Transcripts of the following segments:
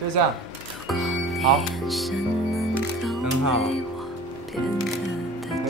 就这样，好，很好，可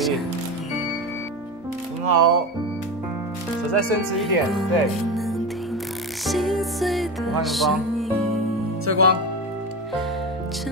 以，很好，手再伸直一点，对，我换个光，侧光，侧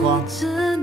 光，沉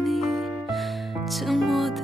默的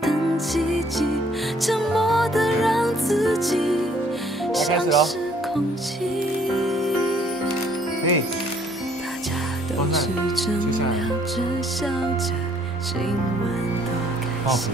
等奇迹，沉默的让自己像是空气。哎。都是正聊着笑着，今晚多开心。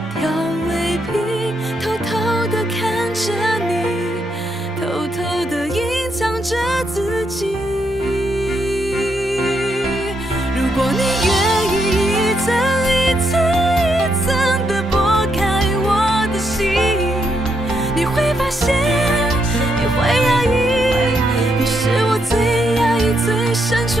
深处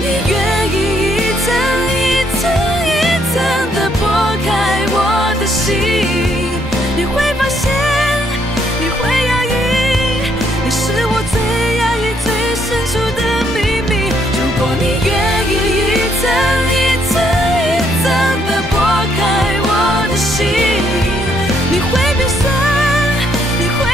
wanted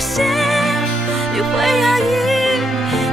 些，你会压抑，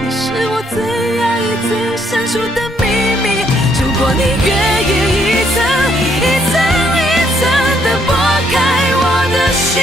你是我最压抑、最深处的秘密。如果你愿意一层一层一层的剥开我的心，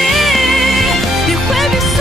你会鼻酸，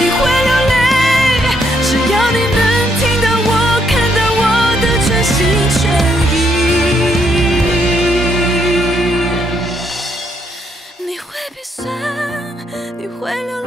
你会流泪，只要你能听到我、看到我的全心全意，你会鼻酸，你会流泪。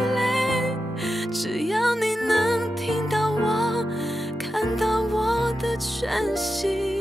喘息。